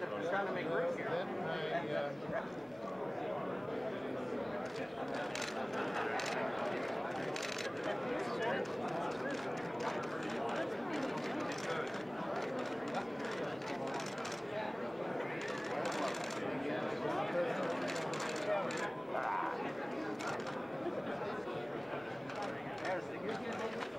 trying to make room here. Uh,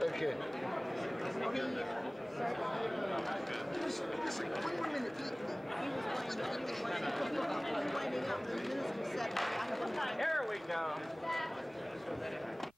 Okay.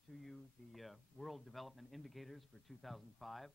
To you the uh, World Development Indicators for 2005.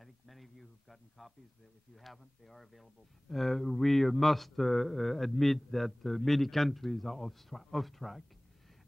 I think many of you have gotten copies. If you haven't, they are available. Uh, we must uh, uh, admit that uh, many countries are off, tra- off track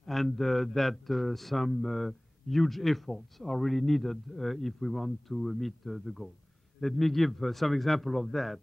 and uh, that some huge efforts are really needed if we want to meet the goal. Let me give some example of that.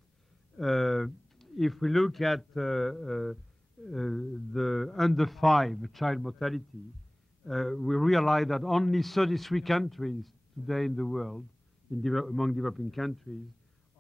If we look at the under five child mortality, uh, we realize that only 33 countries today in the world, in devel- among developing countries,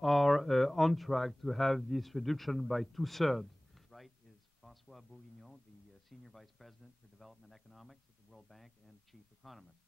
are uh, on track to have this reduction by two thirds. Right is Francois Bourguignon, the uh, Senior Vice President for Development Economics at the World Bank and Chief Economist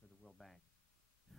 for the World Bank.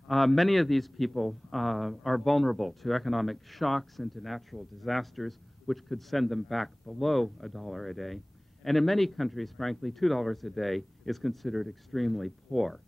Uh, many of these people uh, are vulnerable to economic shocks and to natural disasters, which could send them back below a dollar a day. And in many countries, frankly, $2 a day is considered extremely poor.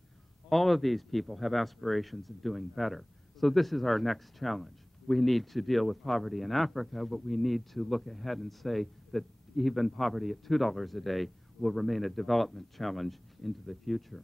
All of these people have aspirations of doing better. So this is our next challenge. We need to deal with poverty in Africa, but we need to look ahead and say that even poverty at $2 a day will remain a development challenge into the future.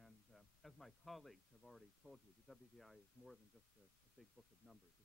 And uh, as my colleagues have already told you, the WDI is more than just a, a big book of numbers.